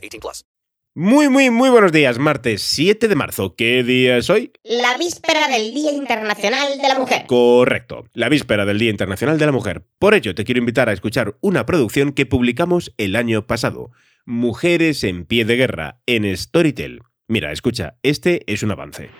18 plus. Muy, muy, muy buenos días. Martes 7 de marzo. ¿Qué día es hoy? La víspera del Día Internacional de la Mujer. Correcto, la víspera del Día Internacional de la Mujer. Por ello, te quiero invitar a escuchar una producción que publicamos el año pasado. Mujeres en pie de guerra, en Storytel. Mira, escucha, este es un avance.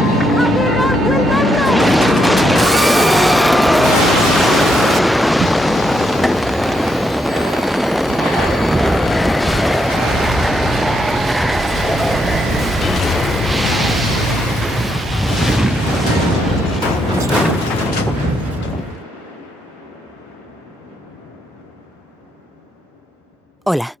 Hola,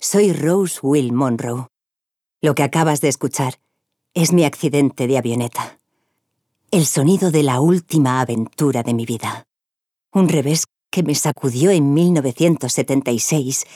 soy Rose Will Monroe. Lo que acabas de escuchar es mi accidente de avioneta. El sonido de la última aventura de mi vida. Un revés que me sacudió en 1976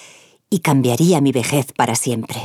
y cambiaría mi vejez para siempre.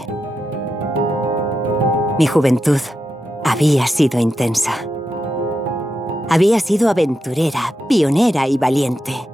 Mi juventud había sido intensa. Había sido aventurera, pionera y valiente.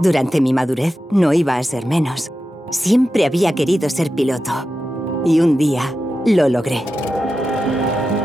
Durante mi madurez no iba a ser menos. Siempre había querido ser piloto. Y un día lo logré.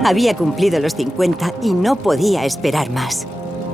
Había cumplido los 50 y no podía esperar más.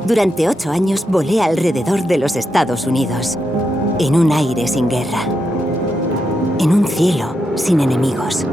Durante ocho años volé alrededor de los Estados Unidos, en un aire sin guerra, en un cielo sin enemigos.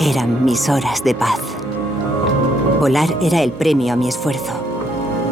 Eran mis horas de paz. Volar era el premio a mi esfuerzo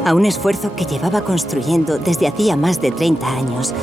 a un esfuerzo que llevaba construyendo desde hacía más de 30 años,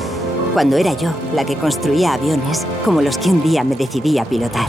cuando era yo la que construía aviones como los que un día me decidí a pilotar.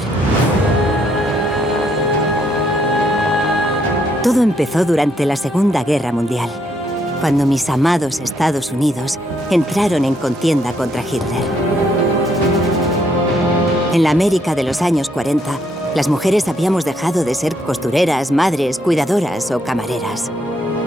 Todo empezó durante la Segunda Guerra Mundial, cuando mis amados Estados Unidos entraron en contienda contra Hitler. En la América de los años 40, las mujeres habíamos dejado de ser costureras, madres, cuidadoras o camareras.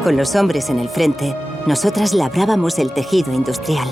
Con los hombres en el frente, nosotras labrábamos el tejido industrial,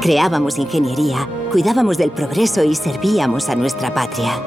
creábamos ingeniería, cuidábamos del progreso y servíamos a nuestra patria.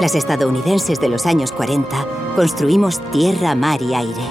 Las estadounidenses de los años 40 construimos tierra, mar y aire.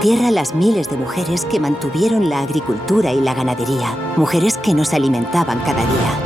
Tierra las miles de mujeres que mantuvieron la agricultura y la ganadería, mujeres que nos alimentaban cada día.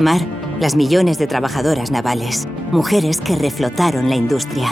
Mar, las millones de trabajadoras navales, mujeres que reflotaron la industria.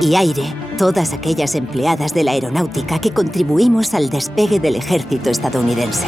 Y aire, todas aquellas empleadas de la aeronáutica que contribuimos al despegue del ejército estadounidense.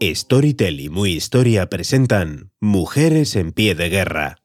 Storytel y Muy Historia presentan Mujeres en pie de guerra.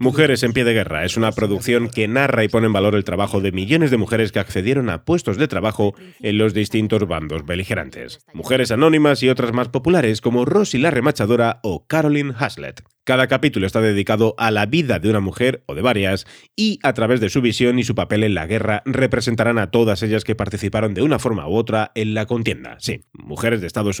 Mujeres en pie de guerra es una producción que narra y pone en valor el trabajo de millones de mujeres que accedieron a puestos de trabajo en los distintos bandos beligerantes. Mujeres anónimas y otras más populares como Rosie la remachadora o Caroline Haslett. Cada capítulo está dedicado a la vida de una mujer o de varias y a través de su visión y su papel en la guerra representarán a todas ellas que participaron de una forma u otra en la contienda. Sí, mujeres de Estados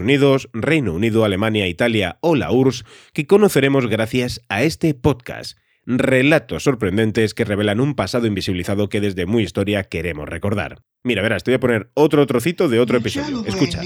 Unidos, Reino Unido, Alemania, Italia o la URSS que conoceremos gracias a este podcast relatos sorprendentes que revelan un pasado invisibilizado que desde Muy Historia queremos recordar. Mira, verás, te voy a poner otro trocito de otro episodio. Escucha.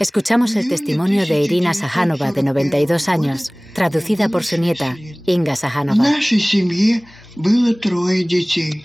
Escuchamos el testimonio de Irina Sajanova, de 92 años, traducida por su nieta, Inga Sajanova.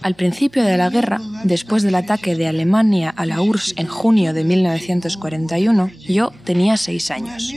Al principio de la guerra, después del ataque de Alemania a la URSS en junio de 1941, yo tenía seis años.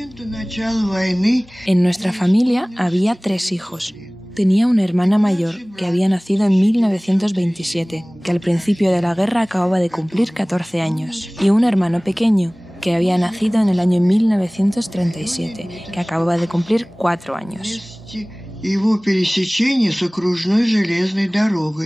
En nuestra familia había tres hijos. Tenía una hermana mayor que había nacido en 1927, que al principio de la guerra acababa de cumplir 14 años, y un hermano pequeño que había nacido en el año 1937, que acababa de cumplir 4 años.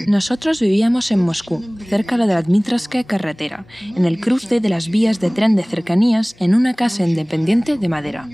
Nosotros vivíamos en Moscú, cerca de la Dmitrovskaya carretera, en el cruce de las vías de tren de cercanías, en una casa independiente de madera.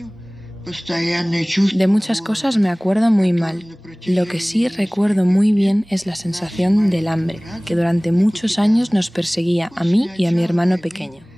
De muchas cosas me acuerdo muy mal. Lo que sí recuerdo muy bien es la sensación del hambre, que durante muchos años nos perseguía a mí y a mi hermano pequeño.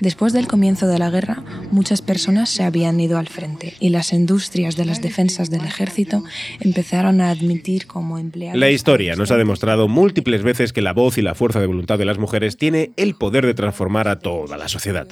Después del comienzo de la guerra, muchas personas se habían ido al frente y las industrias de las defensas del ejército empezaron a admitir como empleados. La historia nos ha demostrado múltiples veces que la voz y la fuerza de voluntad de las mujeres tiene el poder de transformar a toda la sociedad.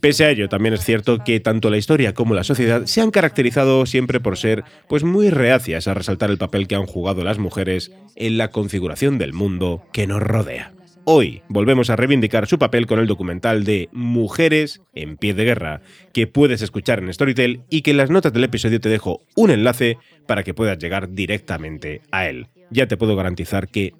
Pese a ello, también es cierto que tanto la historia como la sociedad se han caracterizado siempre por ser pues muy reacias a resaltar el papel que han jugado las mujeres en la configuración del mundo que nos rodea. Hoy volvemos a reivindicar su papel con el documental de Mujeres en pie de guerra, que puedes escuchar en Storytel y que en las notas del episodio te dejo un enlace para que puedas llegar directamente a él. Ya te puedo garantizar que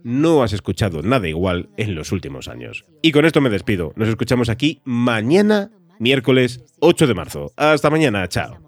no has escuchado nada igual en los últimos años. Y con esto me despido. Nos escuchamos aquí mañana, miércoles 8 de marzo. Hasta mañana, chao.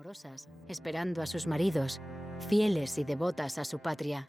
Esperando a sus maridos, fieles y devotas a su patria.